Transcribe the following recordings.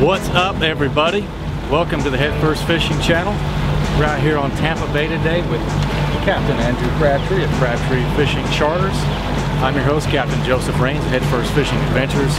What's up everybody? Welcome to the Head First Fishing Channel. We're out here on Tampa Bay today with Captain Andrew Crabtree of Crabtree Fishing Charters. I'm your host, Captain Joseph Raines of Head First Fishing Adventures.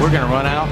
We're gonna run out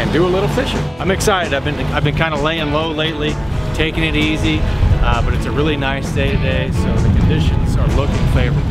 and do a little fishing. I'm excited. I've been I've been kind of laying low lately, taking it easy, uh, but it's a really nice day today, so the conditions are looking favorable.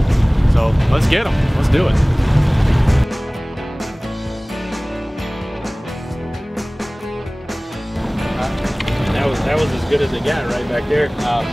So let's get them. Let's do it. That was as good as it got right back there. Um,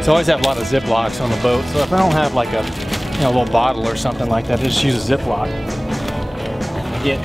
so I always have a lot of Ziplocs on the boat. So if I don't have like a you know, little bottle or something like that, I just use a Ziploc. Get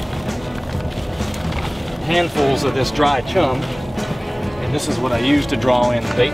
handfuls of this dry chum, and this is what I use to draw in bait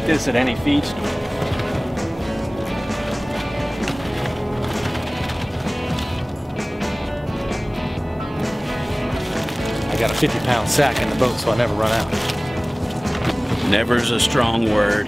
get this at any feed store. I got a 50 pound sack in the boat so I never run out. Never's a strong word.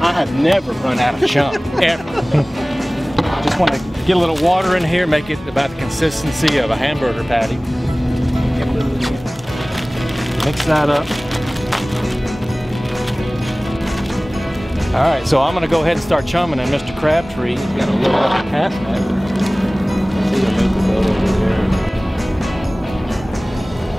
I have never run out of chum, ever. Just want to get a little water in here, make it about the consistency of a hamburger patty. Mix that up. All right, so I'm gonna go ahead and start chumming and Mr. Crabtree, he's got a little cast net.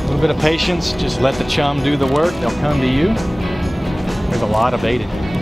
A little bit of patience, just let the chum do the work, they'll come to you. There's a lot of bait in here.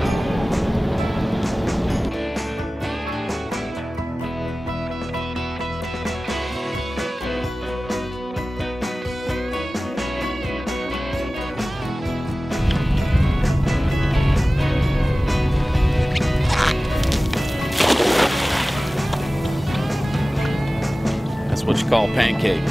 What you call pancake.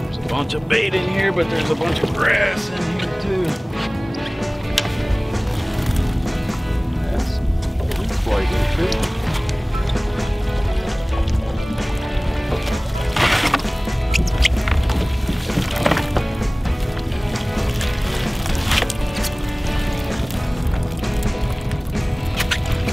There's a bunch of bait in here, but there's a bunch of grass in here too. That's quite good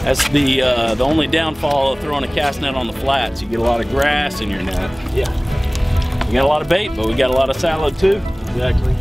That's the uh, the only downfall of throwing a cast net on the flats. You get a lot of grass in your net. Yeah, You got a lot of bait, but we got a lot of salad too. exactly.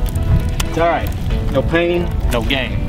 It's all right. No pain, no gain.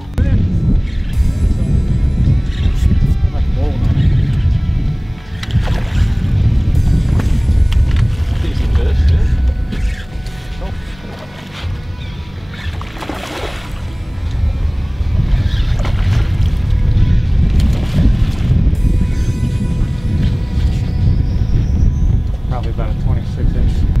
26 inch.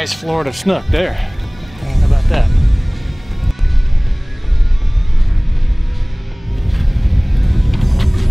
Nice Florida snook there. How about that?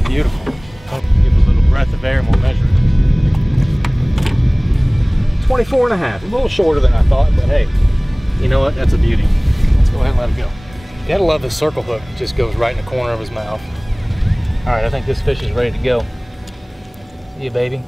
Beautiful. Give a little breath of air and we'll measure it. 24 and a half. A little shorter than I thought, but hey, you know what? That's a beauty. Let's go ahead and let it go. You Gotta love the circle hook. It just goes right in the corner of his mouth. All right, I think this fish is ready to go. See you, baby.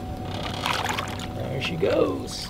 There she goes.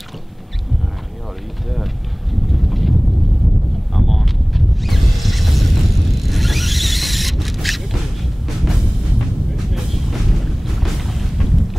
You to eat that. I'm on.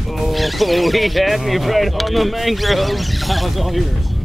Oh, he had me uh, right on the mangroves. That was all yours.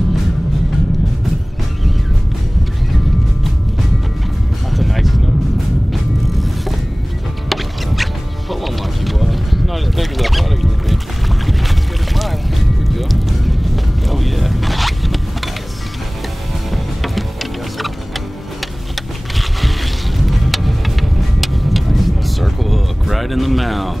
Right in the mouth.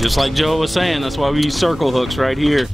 Just like Joe was saying, that's why we use circle hooks right here.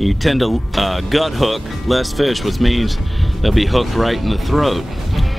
You tend to uh, gut hook less fish, which means they'll be hooked right in the throat.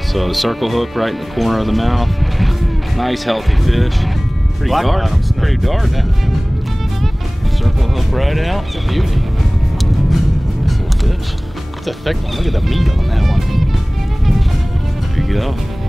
So the circle hook right in the corner of the mouth. Nice healthy fish. Pretty Black dark. Pretty dark. Now. Circle hook right out. It's a beauty. Nice little fish. It's a thick one. Look at the meat on that one. There you go.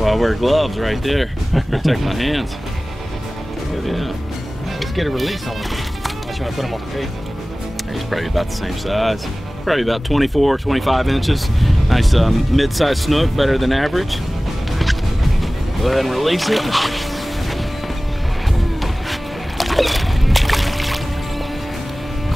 Why I wear gloves right there. Protect my hands. Yeah. Let's get a release on him. Unless you want to put him on the bait. He's probably about the same size. Probably about 24, 25 inches. Nice um, mid-sized snook, better than average. Go ahead and release it.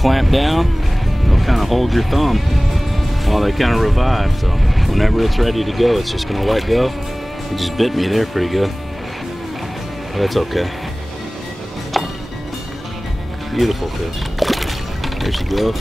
Clamp down. It'll kind of hold your thumb while they kind of revive. So whenever it's ready to go, it's just gonna let go. It just bit me there pretty good. But that's okay. Beautiful fish. There she goes.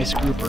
Nice grouper.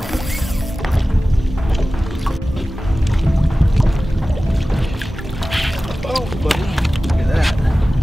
Oh, buddy. Look at that.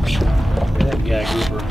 Look at that gag grouper.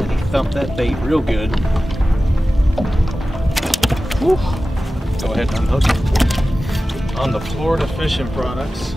And he thumped that bait real good. Whew. Go ahead and unhook it. On the Florida Fishing Products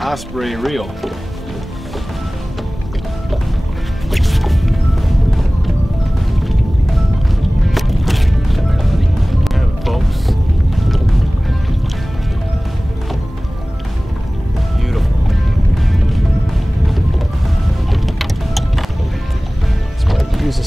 Osprey Reel.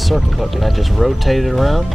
Circle hook and I just rotate it around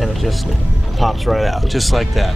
and it just pops right out, just like that.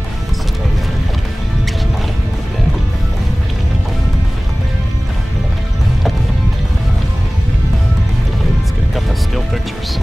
Let's get a couple still pictures.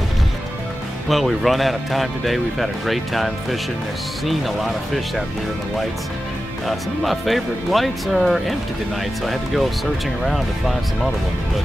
Well, we've run out of time today. We've had a great time fishing. There's seen a lot of fish out here in the lights. Uh, some of my favorite lights are empty tonight, so I had to go searching around to find some other ones. But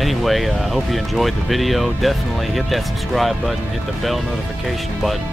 anyway, I uh, hope you enjoyed the video. Definitely hit that subscribe button, hit the bell notification button,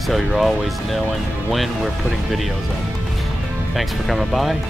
so you're always knowing when we're putting videos up. Thanks for coming by.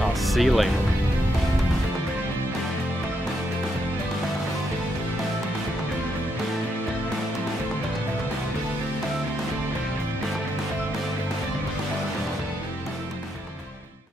I'll see you later.